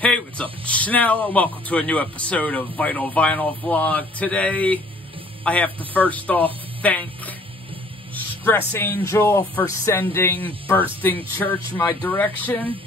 Hey, what's up? It's Schnell, and welcome to a new episode of Vital Vinyl Vlog. Today, I have to first off thank Stress Angel for sending Bursting Church my direction.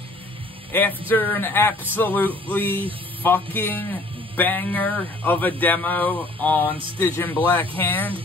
After an absolutely fucking banger of a demo on Stygian Black Hand,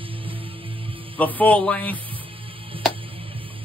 the full length,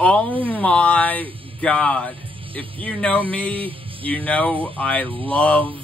oh my god. If you know me, you know I love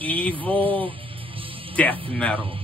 evil death metal.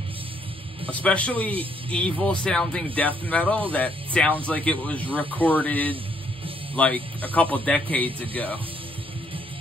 Especially evil sounding death metal that sounds like it was recorded like a couple decades ago.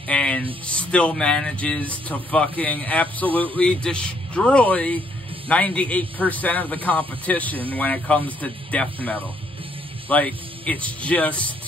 And still manages to fucking absolutely destroy 98% of the competition when it comes to death metal. Like, it's just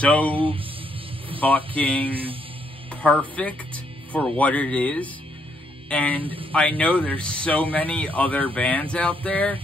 so fucking perfect for what it is. And I know there's so many other bands out there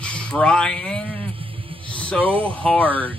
trying so hard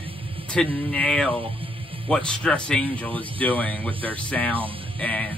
to nail what Stress Angel is doing with their sound. And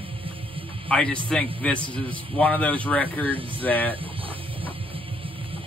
I just think this is one of those records that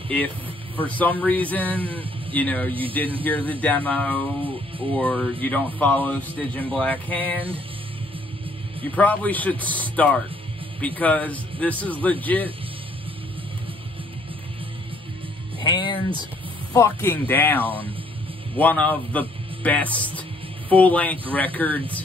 if for some reason you know, you didn't hear the demo or you don't follow Stygian Black Hand, you probably should start because this is legit hands fucking down one of the best full-length records,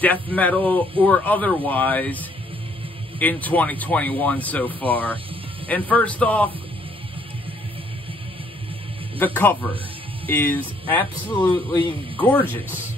death metal or otherwise, in 2021 so far. And first off, the cover is absolutely gorgeous.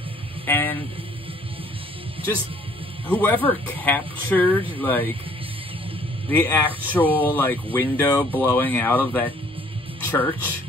And just whoever captured like the actual like window blowing out of that church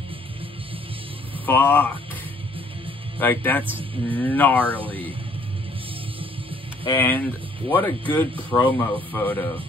fuck. Like that's gnarly. And what a good promo photo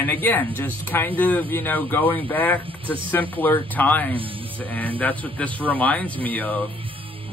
and again, just kind of, you know, going back to simpler times. And that's what this reminds me of.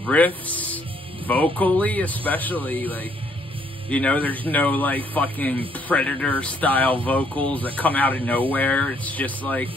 Riffs, vocally especially, like, you know, there's no, like, fucking Predator-style vocals that come out of nowhere. It's just, like,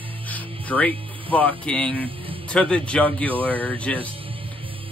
straight fucking to the jugular, just,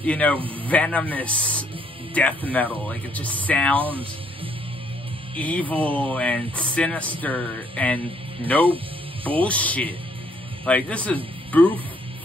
you know, venomous death metal. Like, it just sounds evil and sinister and no bullshit. Like, this is boof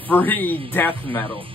free death metal.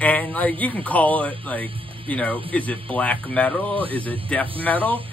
And, like, you can call it, like, you know, is it black metal? Is it death metal?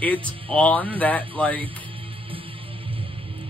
It's on that, like,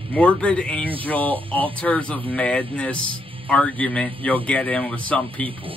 morbid angel, altars of madness argument you'll get in with some people.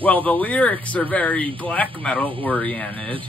Well, the lyrics are very black metal oriented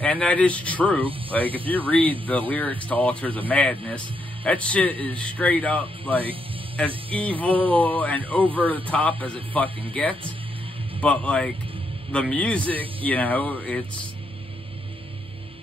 and that is true. Like, if you read the lyrics to Altars of Madness, that shit is straight up, like, as evil and over the top as it fucking gets. But, like, the music, you know, it's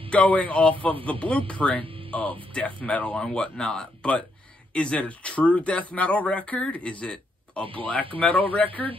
going off of the blueprint of death metal and whatnot. But is it a true death metal record? Is it a black metal record?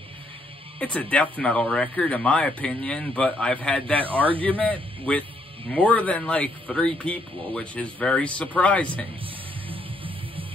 It's a death metal record, in my opinion, but I've had that argument with more than like three people, which is very surprising.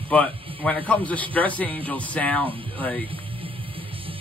But when it comes to Stress Angel sound, like,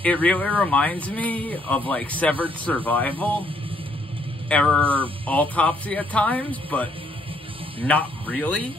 it really reminds me of like Severed Survival, Error Autopsy at times, but not really.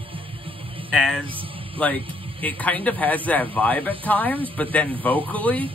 As, like, it kind of has that vibe at times, but then vocally,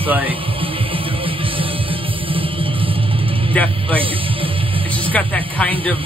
It's like, like, it's just got that kind of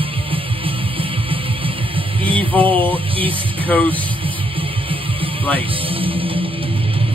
evil East Coast, like,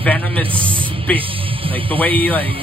venomous spit. Like, the way like,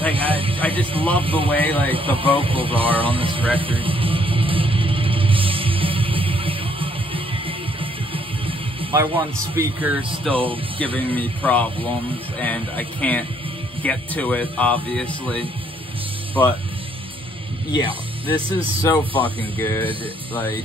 like I, I just love the way, like, the vocals are on this record. My one speaker still giving me problems and I can't get to it obviously but yeah this is so fucking good like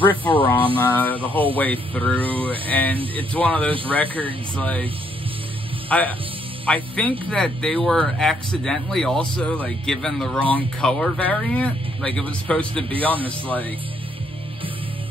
rifforama the whole way through, and it's one of those records like I I think that they were accidentally also like given the wrong color variant. Like it was supposed to be on this like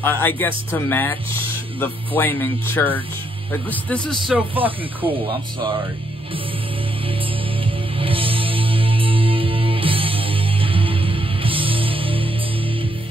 I, guess to match the flaming church. Like this this is so fucking cool. I'm sorry.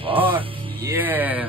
Fuck yeah.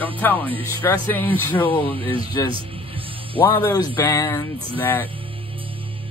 I'm telling you, Stress Angel is just one of those bands that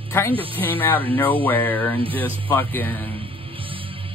kind of came out of nowhere and just fucking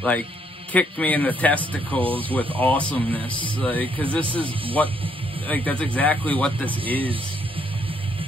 like kicked me in the testicles with awesomeness. Like, cause this is what, like, that's exactly what this is.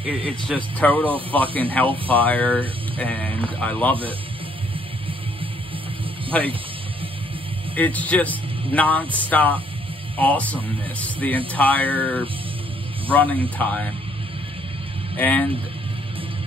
It, it's just total fucking hellfire and I love it. Like, it's just non-stop awesomeness the entire running time. And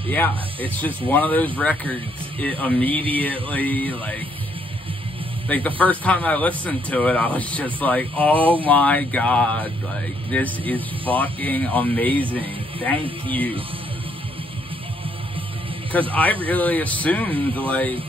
yeah, it's just one of those records. It immediately, like, like the first time I listened to it, I was just like, oh my god, like, this is fucking amazing. Thank you. Because I really assumed, like,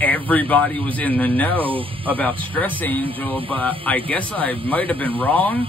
everybody was in the know about Stress Angel, but I guess I might have been wrong.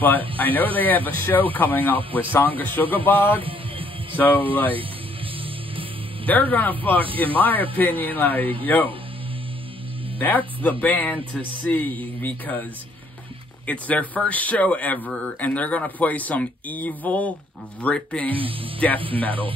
But I know they have a show coming up with Sanguisugabogg, so like, they're gonna fuck, in my opinion, like, yo, that's the band to see because it's their first show ever and they're gonna play some evil, ripping death metal.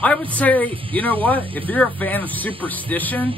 I would say, you know what? If you're a fan of Superstition,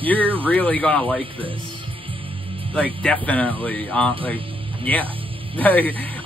you're really gonna like this. Like, definitely. Uh, like, yeah.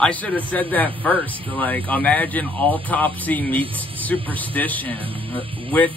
I should have said that first. Like, imagine Autopsy meets Superstition with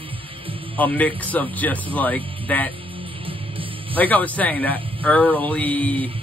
a mix of just like that. Like I was saying, that early,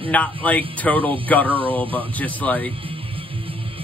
not like total guttural, but just like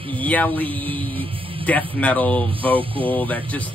yelly death metal vocal that just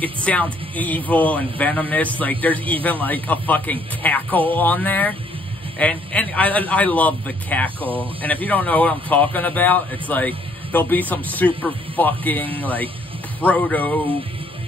it sounds evil and venomous. Like there's even like a fucking cackle on there. And and I I love the cackle. And if you don't know what I'm talking about, it's like there'll be some super fucking like proto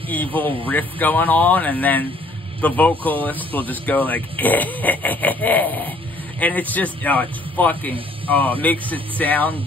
evil riff going on and then the vocalist will just go like and it's just oh it's fucking oh makes it sound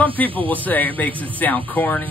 some people will say it makes it sound corny.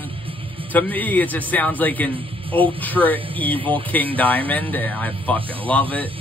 To me it just sounds like an ultra evil King Diamond and I fucking love it.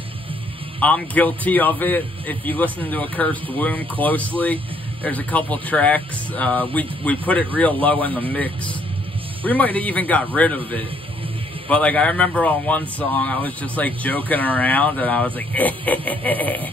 I'm guilty of it. If you listen to Accursed Womb closely, there's a couple tracks. Uh, we, we put it real low in the mix. We might have even got rid of it. But like, I remember on one song, I was just like joking around and I was like,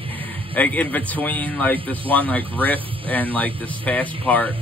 like in between like this one like riff and like this fast part.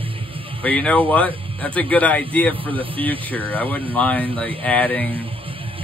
But you know what? That's a good idea for the future. I wouldn't mind like adding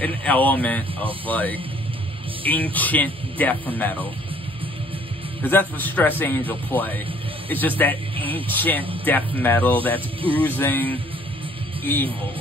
an element of like ancient death metal. Because that's what Stress Angel play. It's just that ancient death metal that's oozing evil.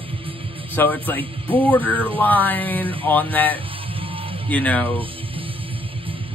So it's like borderline on that, you know,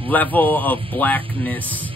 level of blackness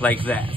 like that.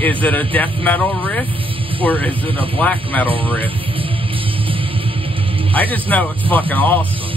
Is it a death metal riff or is it a black metal riff? I just know it's fucking awesome.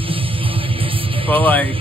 But like,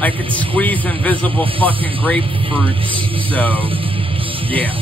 I could squeeze invisible fucking grapefruits, so yeah.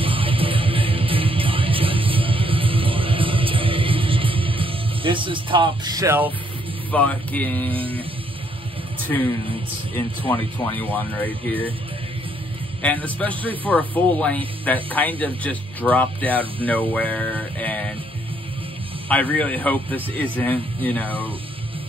This is top shelf fucking tunes in 2021 right here. And especially for a full length that kind of just dropped out of nowhere and I really hope this isn't, you know,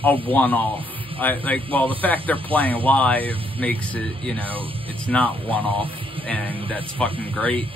a one-off. I like well the fact they're playing live makes it, you know, it's not one-off and that's fucking great.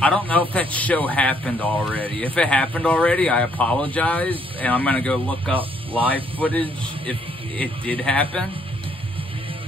I don't know if that show happened already. If it happened already, I apologize and I'm gonna go look up live footage if it did happen.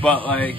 But like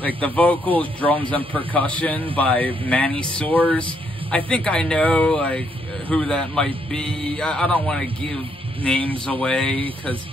like the vocals, drums, and percussion by Manny Soares. I think I know like who that might be. I, I don't want to give names away because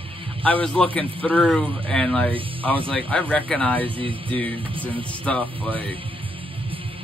I was looking through and like I was like I recognize these dudes and stuff like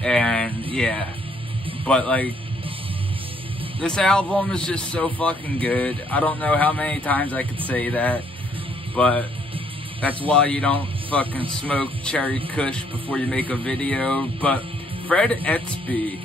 and yeah. But like this album is just so fucking good. I don't know how many times I could say that but that's why you don't fucking smoke cherry kush before you make a video. But Fred Etzby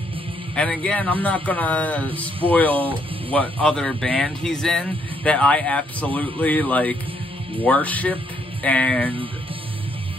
and again I'm not gonna spoil what other band he's in that I absolutely like worship and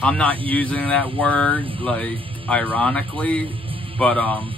I'm not using that word like ironically but um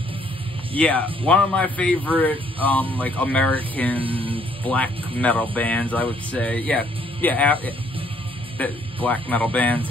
yeah one of my favorite um like American black metal bands I would say yeah yeah that black metal bands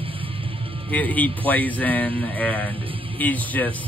he, he plays in and he's just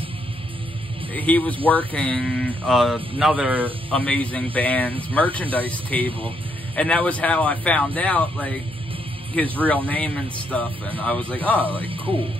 he was working another amazing band's merchandise table and that was how I found out like his real name and stuff and I was like oh like cool.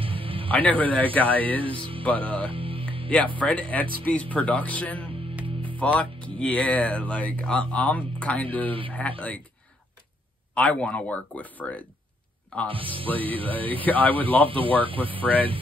I know who that guy is but uh yeah Fred Etzby's production? Fuck yeah like I, am kind of like I want to work with Fred honestly like I would love to work with Fred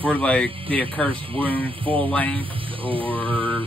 for like the accursed womb full length or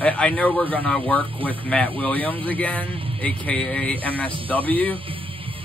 I, I know we're gonna work with Matt Williams again aka MSW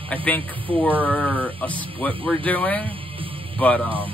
I think for a split we're doing but um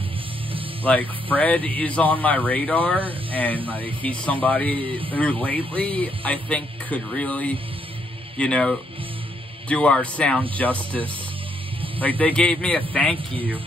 like Fred is on my radar and like he's somebody who lately I think could really you know do our sound justice. Like they gave me a thank you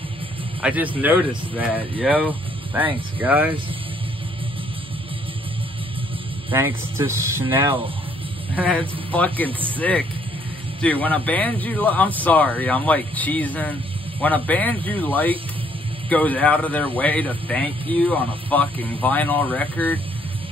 I just noticed that, yo. Thanks, guys. Thanks to Schnell. That's fucking sick. Dude, when a band you like, I'm sorry, I'm like cheesing. When a band you like goes out of their way to thank you on a fucking vinyl record,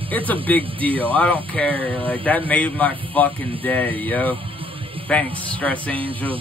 it's a big deal. I don't care. Like, that made my fucking day, yo. Thanks, Stress Angel.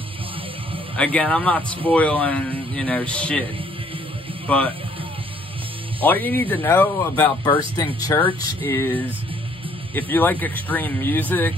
Again, I'm not spoiling, you know, shit. But all you need to know about Bursting Church is if you like extreme music,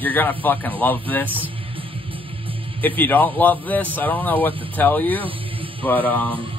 you're gonna fucking love this. If you don't love this, I don't know what to tell you. But, um,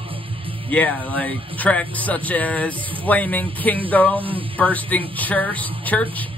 yeah, like tracks such as Flaming Kingdom, Bursting Church, Church,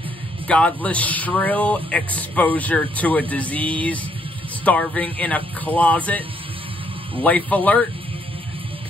Godless Shrill, Exposure to a Disease, Starving in a Closet, Life Alert,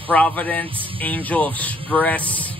Providence, Angel of Stress,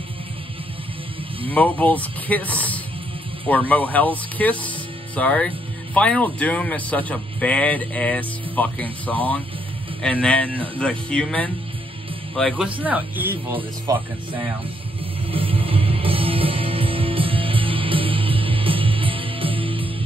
Mobile's Kiss, or Mohel's Kiss, sorry. Final Doom is such a badass fucking song. And then The Human. Like, listen how evil this fucking sounds.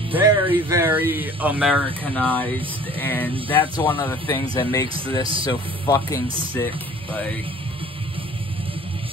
very, very Americanized, and that's one of the things that makes this so fucking sick. Like,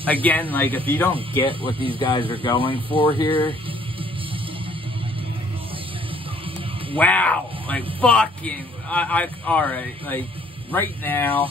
again, like, if you don't get what these guys are going for here, wow, like, fucking, I, I alright, like, right now,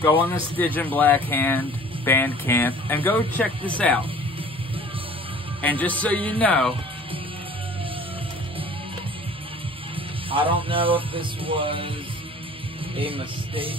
go on the Stygian Black Hand Bandcamp and go check this out. And just so you know, I don't know if this was a mistake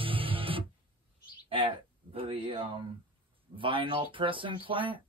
at the um, vinyl pressing plant,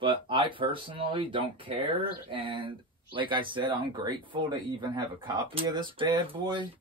but I personally don't care. And like I said, I'm grateful to even have a copy of this bad boy.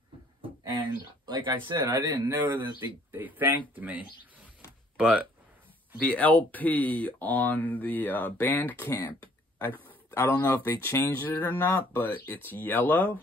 And like I said, I didn't know that they, they thanked me. But the LP on the uh, Bandcamp, I, I don't know if they changed it or not, but it's yellow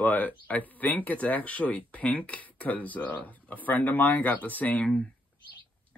but I think it's actually pink because uh, a friend of mine got the same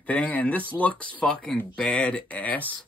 thing and this looks fucking badass.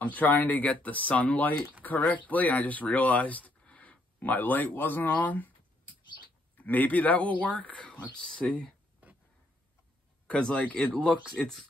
I'm trying to get the sunlight correctly. I just realized my light wasn't on. Maybe that will work. Let's see. Cause like it looks, it's,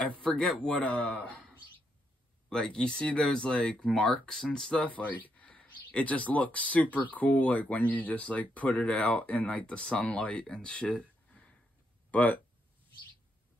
I forget what, uh, like you see those like marks and stuff, like it just looks super cool like when you just like put it out in like the sunlight and shit but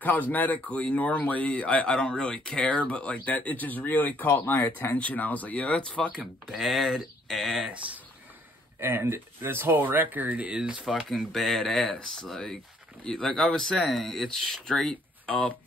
cosmetically normally I, I don't really care but like that it just really caught my attention I was like yo that's fucking bad ass And this whole record is fucking badass. Like, like I was saying, it's straight up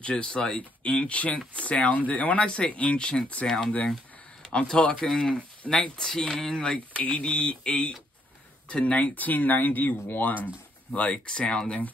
just like ancient sounding. And when I say ancient sounding, I'm talking 19 like 88 to 1991 like sounding.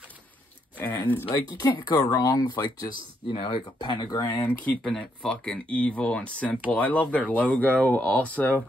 And like you can't go wrong with like just, you know, like a pentagram, keeping it fucking evil and simple. I love their logo also.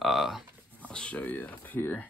Uh I'll show you up here.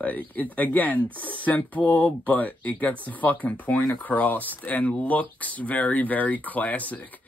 Like, it again, simple, but it gets the fucking point across and looks very, very classic.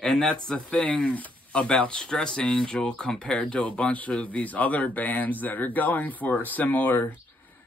And that's the thing about Stress Angel compared to a bunch of these other bands that are going for a similar,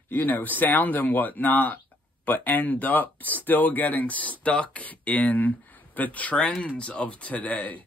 you know, sound and whatnot, but end up still getting stuck in the trends of today.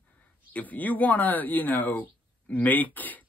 If you want to, you know, make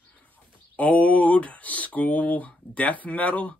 old school death metal,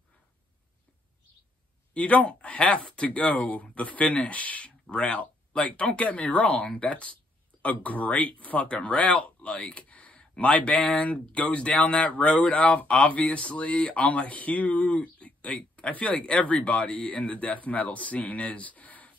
you don't have to go the Finnish route. Like, don't get me wrong, that's a great fucking route. Like, my band goes down that road. Obviously, I'm a huge, like, I feel like everybody in the death metal scene is.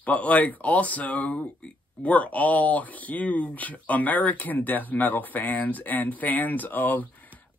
But, like, also, we're all huge American death metal fans and fans of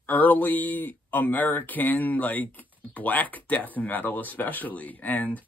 early American, like, black death metal, especially. And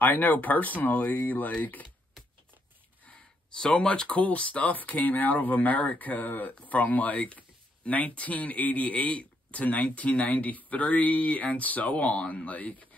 I know personally, like, so much cool stuff came out of America from, like, 1988 to 1993 and so on. Like,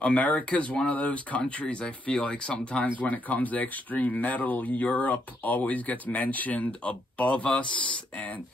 America's one of those countries I feel like sometimes when it comes to extreme metal, Europe always gets mentioned above us and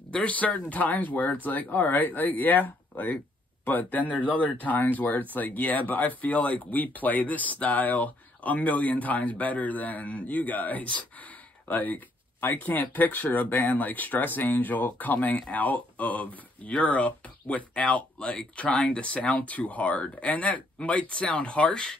there's certain times where it's like, all right, like, yeah, like, but then there's other times where it's like, yeah, but I feel like we play this style a million times better than you guys. Like, I can't picture a band like Stress Angel coming out of Europe without, like, trying to sound too hard. And that might sound harsh,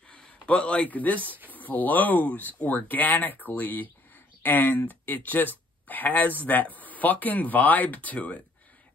but, like, this flows organically and it just has that fucking vibe to it.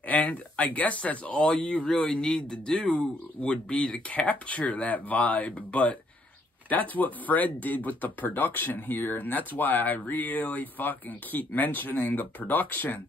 And I guess that's all you really need to do would be to capture that vibe. But that's what Fred did with the production here. And that's why I really fucking keep mentioning the production.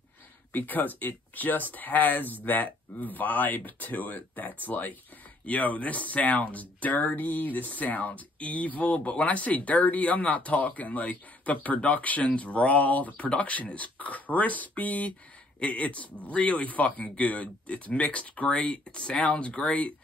Because it just has that vibe to it that's like, yo, this sounds dirty, this sounds evil. But when I say dirty, I'm not talking like the production's raw. The production is crispy. It's really fucking good. It's mixed great. It sounds great.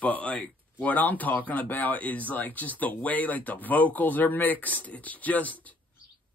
But like, what I'm talking about is like just the way like the vocals are mixed. It's just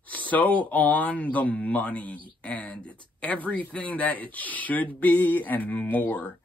so on the money. And it's everything that it should be and more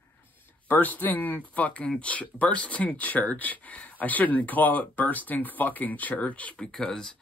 bursting fucking ch bursting church. I shouldn't call it bursting fucking church because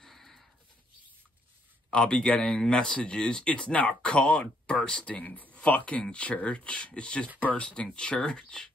I'll be getting messages. It's not called bursting fucking church. It's just bursting church.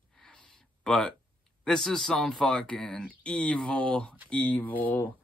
But this is some fucking evil, evil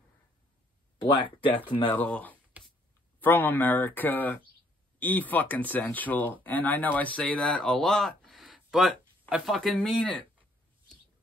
black death metal from America. E fucking central. And I know I say that a lot, but I fucking mean it.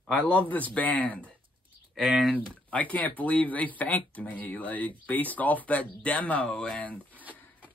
I love this band. And I can't believe they thanked me, like, based off that demo and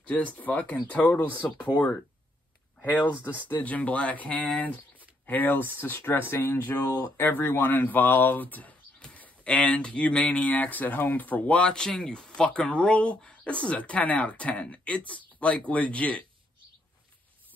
just fucking total support. Hails to Stygian Black Hand, hails to Stress Angel, everyone involved, and you maniacs at home for watching, you fucking rule. This is a 10 out of 10. It's, like, legit.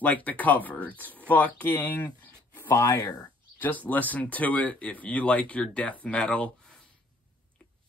Like the cover. It's fucking fire. Just listen to it if you like your death metal.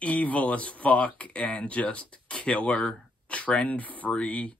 Evil as fuck and just killer, trend free,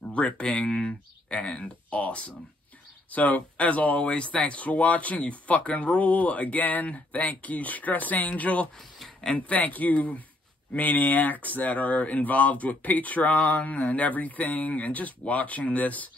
ripping, and awesome. So, as always, thanks for watching. You fucking rule. Again, thank you, Stress Angel. And thank you, maniacs that are involved with Patreon and everything and just watching this.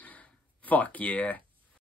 Fuck yeah.